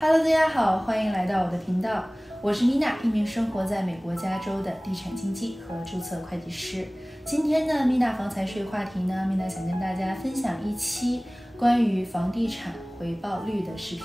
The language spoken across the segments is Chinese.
Hello，大家好，欢迎来到我的频道，我是 Mina，一名生活在美国加州的地产经纪和注册会计师。今天呢，Mina 房财税话题呢，Mina 想跟大家分享一期关于房地产回报率的视频。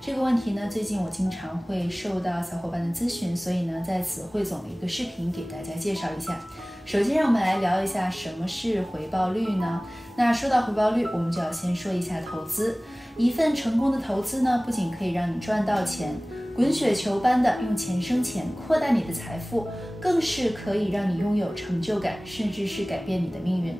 这个问题呢，最近我经常会受到小伙伴的咨询，所以呢，在此汇总了一个视频给大家介绍一下。首先，让我们来聊一下什么是回报率呢？那说到回报率，我们就要先说一下投资。一份成功的投资呢，不仅可以让你赚到钱，滚雪球般的用钱生钱，扩大你的财富，更是可以让你拥有成就感，甚至是改变你的命运。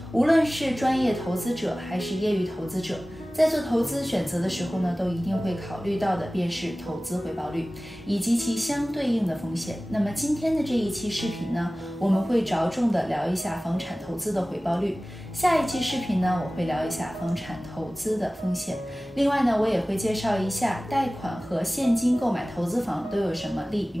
无论是专业投资者还是业余投资者。在做投资选择的时候呢，都一定会考虑到的便是投资回报率以及其相对应的风险。那么今天的这一期视频呢，我们会着重的聊一下房产投资的回报率。下一期视频呢，我会聊一下房产投资的风险。另外呢，我也会介绍一下贷款和现金购买投资房都有什么利与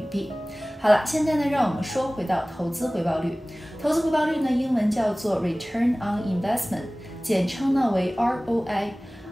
弊。好了，现在呢，让我们说回到投资回报率。投资回报率呢，英文叫做 Return on Investment，简称呢为 ROI。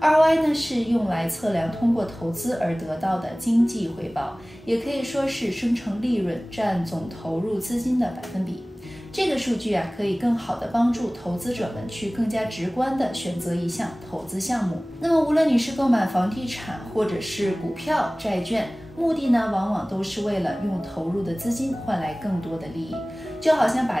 ROI 呢是用来测量通过投资而得到的经济回报，也可以说是生成利润占总投入资金的百分比。这个数据啊，可以更好的帮助投资者们去更加直观的选择一项投资项目。那么，无论你是购买房地产或者是股票、债券。目的呢，往往都是为了用投入的资金换来更多的利益，就好像把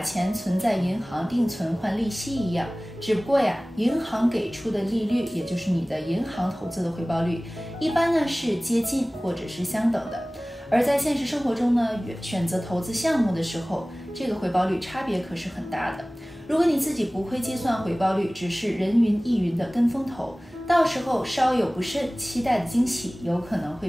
钱存在银行定存换利息一样。只不过呀，银行给出的利率，也就是你的银行投资的回报率，一般呢是接近或者是相等的。而在现实生活中呢，选择投资项目的时候，这个回报率差别可是很大的。如果你自己不会计算回报率，只是人云亦云的跟风投。到时候稍有不慎，期待的惊喜有可能会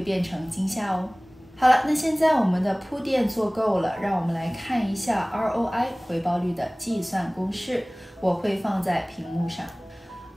变成惊吓哦。好了，那现在我们的铺垫做够了，让我们来看一下 ROI 回报率的计算公式，我会放在屏幕上。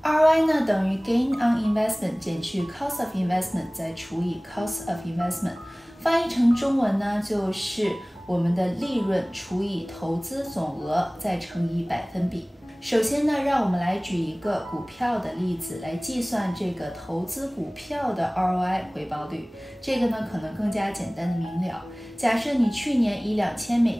ROI 呢等于 Gain on Investment 减去 Cost of Investment 再除以 Cost of Investment，翻译成中文呢就是我们的利润除以投资总额再乘以百分比。首先呢，让我们来举一个股票的例子来计算这个投资股票的 ROI 回报率。这个呢，可能更加简单的明了。假设你去年以两千美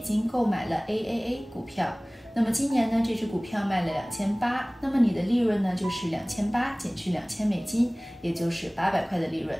金购买了 AAA 股票，那么今年呢，这只股票卖了两千八，那么你的利润呢，就是两千八减去两千美金，也就是八百块的利润。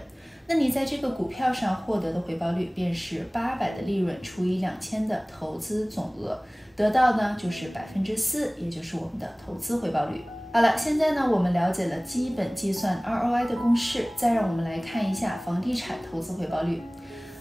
那你在这个股票上获得的回报率便是八百的利润除以两千的投资总额，得到呢就是百分之四，也就是我们的投资回报率。好了，现在呢我们了解了基本计算 ROI 的公式，再让我们来看一下房地产投资回报率。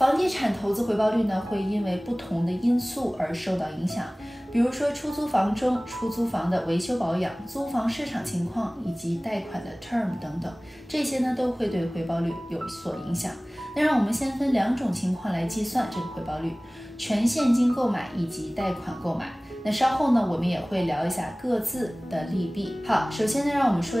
房地产投资回报率呢会因为不同的因素而受到影响。比如说，出租房中出租房的维修保养、租房市场情况以及贷款的 term 等等，这些呢都会对回报率有所影响。那让我们先分两种情况来计算这个回报率：全现金购买以及贷款购买。那稍后呢，我们也会聊一下各自的利弊。好，首先呢，让我们说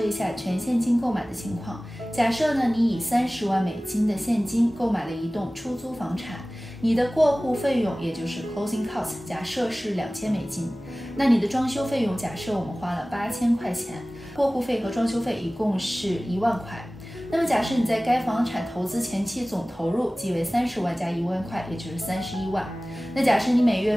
一下全现金购买的情况。假设呢，你以三十万美金的现金购买了一栋出租房产，你的过户费用也就是 closing cost，假设是两千美金。那你的装修费用，假设我们花了八千块钱，过户费和装修费一共是一万块。那么假设你在该房产投资前期总投入即为三十万加一万块，也就是三十一万。那假设你每月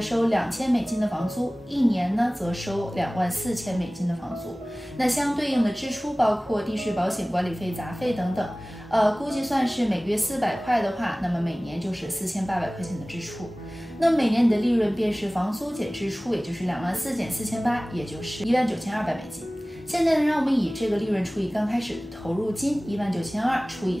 收两千美金的房租，一年呢则收两万四千美金的房租，那相对应的支出包括地税、保险、管理费、杂费等等，呃，估计算是每月四百块的话，那么每年就是四千八百块钱的支出。那每年你的利润便是房租减支出，也就是两万四减四千八，也就是一万九千二百美金。现在呢，让我们以这个利润除以刚开始的投入金一万九千二除以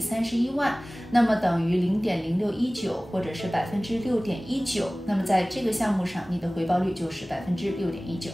三十一万，那么等于零点零六一九，或者是百分之六点一九。那么在这个项目上，你的回报率就是百分之六点一九。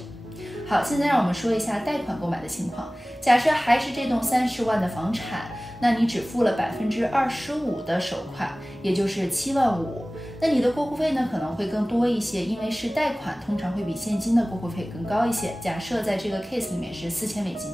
好，现在让我们说一下贷款购买的情况。假设还是这栋三十万的房产，那你只付了百分之二十五的首款，也就是七万五。那你的过户费呢可能会更多一些，因为是贷款，通常会比现金的过户费更高一些。假设在这个 case 里面是四千美金，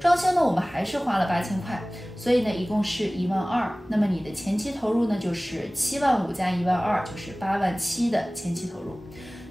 装修呢我们还是花了八千块，所以呢一共是一万二。那么你的前期投入呢就是七万五加一万二，就是八万七的前期投入。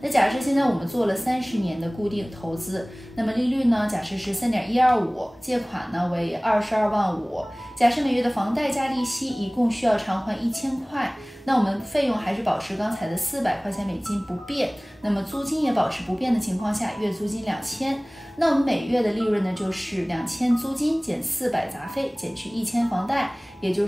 那假设现在我们做了三十年的固定投资，那么利率呢？假设是三点一二五，借款呢为二十二万五。假设每月的房贷加利息一共需要偿还一千块，那我们费用还是保持刚才的四百块钱美金不变，那么租金也保持不变的情况下，月租金两千，那我们每月的利润呢就是两千租金减四百杂费减去一千房贷，也就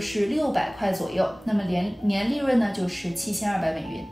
是六百块左右。那么年年利润呢就是七千二百美元。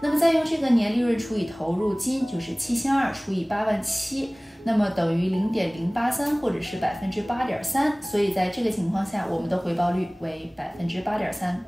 那么再用这个年利润除以投入金，就是七千二除以八万七，那么等于零点零八三或者是百分之八点三。所以在这个情况下，我们的回报率为百分之八点三。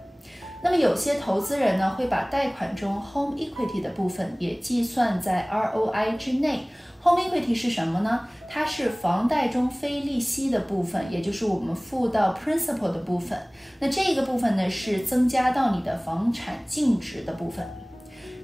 那么有些投资人呢会把贷款中 home equity 的部分也计算在 ROI 之内。home equity 是什么呢？它是房贷中非利息的部分，也就是我们付到 principal 的部分。那这个部分呢是增加到你的房产净值的部分。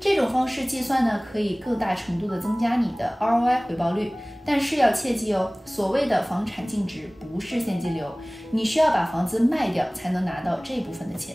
这种方式计算呢，可以更大程度的增加你的 ROI 回报率，但是要切记哦，所谓的房产净值不是现金流，你需要把房子卖掉才能拿到这部分的钱。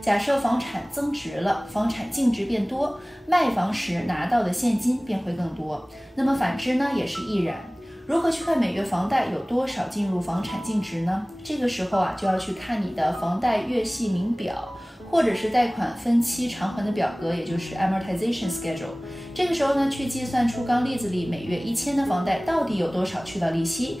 假设房产增值了，房产净值变多，卖房时拿到的现金便会更多。那么反之呢，也是亦然。如何去看每月房贷有多少进入房产净值呢？这个时候啊，就要去看你的房贷月系名表。或者是贷款分期偿还的表格，也就是 amortization schedule。这个时候呢，去计算出刚例子里每月一千的房贷到底有多少去到利息，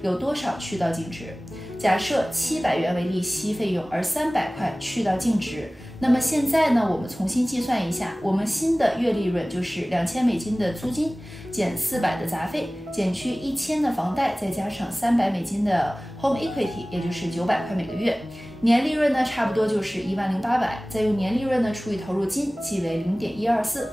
有多少去到净值。假设七百元为利息费用，而三百块去到净值。那么现在呢，我们重新计算一下，我们新的月利润就是两千美金的租金减四百的杂费，减去一千的房贷，再加上三百美金的 home equity，也就是九百块每个月。年利润呢，差不多就是一万零八百，再用年利润呢除以投入金，即为零点一二四，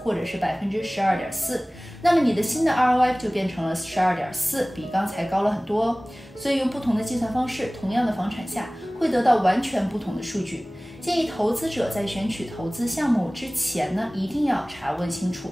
或者是百分之十二点四。那么你的新的 ROI 就变成了十二点四，比刚才高了很多哦。所以用不同的计算方式，同样的房产下，会得到完全不同的数据。建议投资者在选取投资项目之前呢，一定要查问清楚。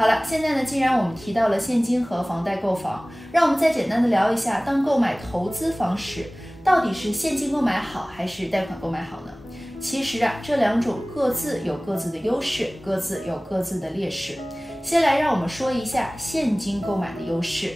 好了，现在呢，既然我们提到了现金和房贷购房，让我们再简单的聊一下，当购买投资房时。到底是现金购买好还是贷款购买好呢？其实啊，这两种各自有各自的优势，各自有各自的劣势。先来让我们说一下现金购买的优势。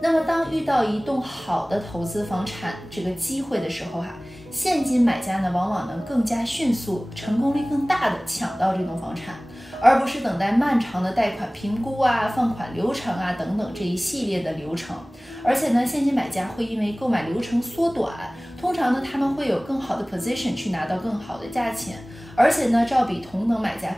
那么，当遇到一栋好的投资房产这个机会的时候哈，现金买家呢往往能更加迅速、成功率更大的抢到这栋房产。而不是等待漫长的贷款评估啊、放款流程啊等等这一系列的流程，而且呢，现金买家会因为购买流程缩短，通常呢他们会有更好的 position 去拿到更好的价钱，而且呢，照比同等买家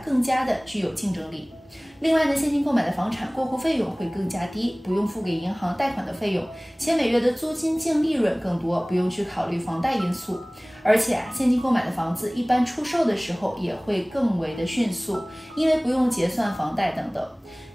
更加的具有竞争力。另外呢，现金购买的房产过户费用会更加低，不用付给银行贷款的费用，且每月的租金净利润更多，不用去考虑房贷因素。而且啊，现金购买的房子一般出售的时候也会更为的迅速，因为不用结算房贷等等。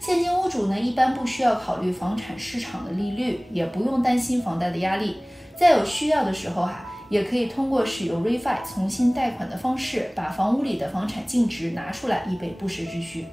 现金屋主呢，一般不需要考虑房产市场的利率，也不用担心房贷的压力。在有需要的时候哈，也可以通过使用 refi 重新贷款的方式，把房屋里的房产净值拿出来，以备不时之需。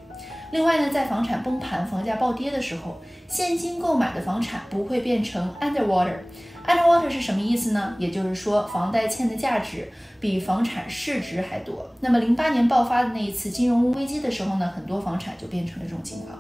另外呢，在房产崩盘、房价暴跌的时候，现金购买的房产不会变成 underwater。underwater 是什么意思呢？也就是说，房贷欠的价值比房产市值还多。那么，零八年爆发的那一次金融危机的时候呢，很多房产就变成了这种情况。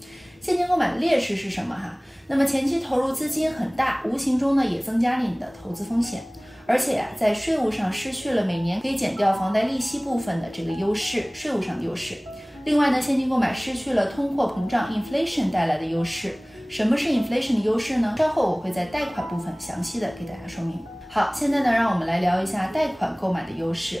现金购买的劣势是什么？哈，那么前期投入资金很大，无形中呢也增加了你的投资风险，而且呀，在税务上失去了每年可以减掉房贷利息部分的这个优势，税务上的优势。另外呢，现金购买失去了通货膨胀 （inflation） 带来的优势。什么是 inflation 的优势呢？稍后我会在贷款部分详细的给大家说明。好，现在呢，让我们来聊一下贷款购买的优势。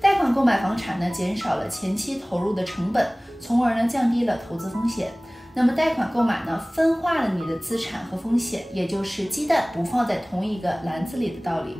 贷款购买房产呢，减少了前期投入的成本，从而呢降低了投资风险。那么贷款购买呢，分化了你的资产和风险，也就是鸡蛋不放在同一个篮子里的道理。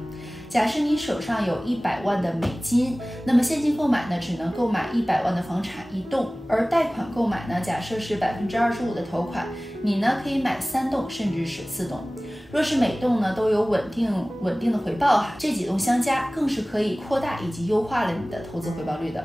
假设你手上有一百万的美金，那么现金购买呢，只能购买一百万的房产一栋；而贷款购买呢，假设是百分之二十五的头款，你呢可以买三栋甚至是四栋。若是每栋呢都有稳定稳定的回报哈，这几栋相加更是可以扩大以及优化了你的投资回报率的。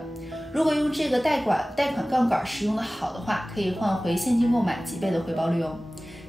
如果用这个贷款贷款杠杆使用的好的话，可以换回现金购买几倍的回报率哦。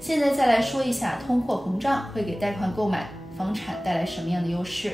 现在再来说一下通货膨胀会给贷款购买。房产带来什么样的优势？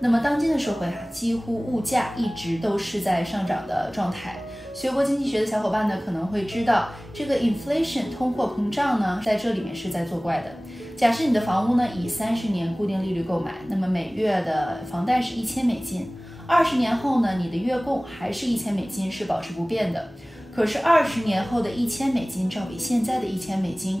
那么当今的社会啊，几乎物价一直都是在上涨的状态。学过经济学的小伙伴呢，可能会知道这个 inflation 通货膨胀呢，在这里面是在作怪的。假设你的房屋呢以三十年固定利率购买，那么每月的房贷是一千美金，二十年后呢，你的月供还是一千美金，是保持不变的。可是二十年后的一千美金，照比现在的一千美金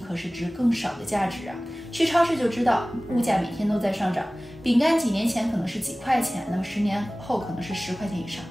可是值更少的价值啊！去超市就知道，物价每天都在上涨。饼干几年前可能是几块钱，那么十年后可能是十块钱以上。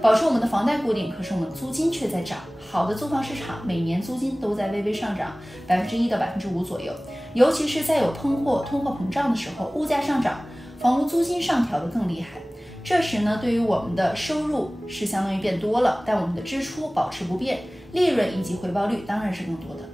保持我们的房贷固定，可是我们租金却在涨。好的租房市场每年租金都在微微上涨，百分之一到百分之五左右。尤其是在有通货通货膨胀的时候，物价上涨，房屋租金上调的更厉害。这时呢，对于我们的收入是相当于变多了，但我们的支出保持不变，利润以及回报率当然是更多的。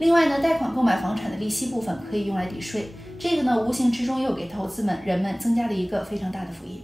另外呢，贷款购买房产的利息部分可以用来抵税，这个呢，无形之中又给投资们人们增加了一个非常大的福音。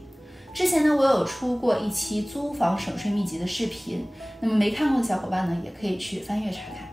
之前呢，我有出过一期租房省税秘籍的视频，那么没看过的小伙伴呢，也可以去翻阅查看。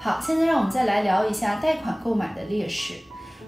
好，现在让我们再来聊一下贷款购买的劣势。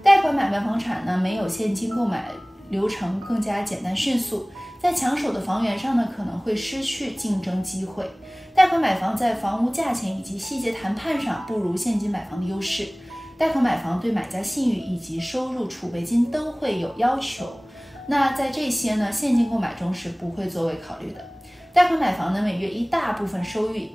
贷款买卖房产呢，没有现金购买。流程更加简单迅速，在抢手的房源上呢，可能会失去竞争机会。贷款买房在房屋价钱以及细节谈判上不如现金买房的优势。贷款买房对买家信誉以及收入储备金都会有要求，那在这些呢，现金购买中是不会作为考虑的。贷款买房呢，每月一大部分收益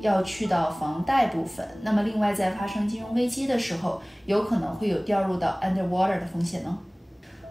要去到房贷部分，那么另外在发生金融危机的时候，有可能会有掉入到 underwater 的风险呢。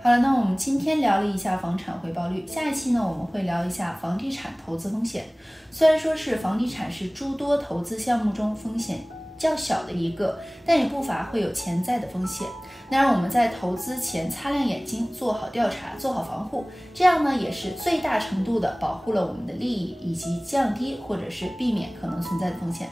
好了，那我们今天聊了一下房产回报率，下一期呢我们会聊一下房地产投资风险。虽然说是房地产是诸多投资项目中风险较小的一个，但也不乏会有潜在的风险。那让我们在投资前擦亮眼睛，做好调查，做好防护，这样呢也是最大程度的保护了我们的利益，以及降低或者是避免可能存在的风险。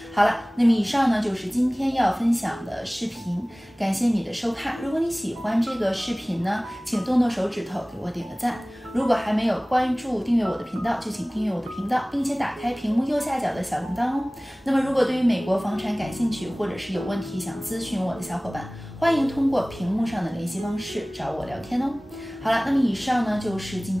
好了，那么以上呢就是今天要分享的视频，感谢你的收看。如果你喜欢这个视频呢，请动动手指头给我点个赞。如果还没有关注订阅我的频道，就请订阅我的频道，并且打开屏幕右下角的小铃铛哦。那么如果对于美国房产感兴趣，或者是有问题想咨询我的小伙伴，欢迎通过屏幕上的联系方式找我聊天哦。好了，那么以上呢就是今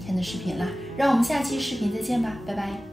天的视频了，让我们下期视频再见吧，拜拜。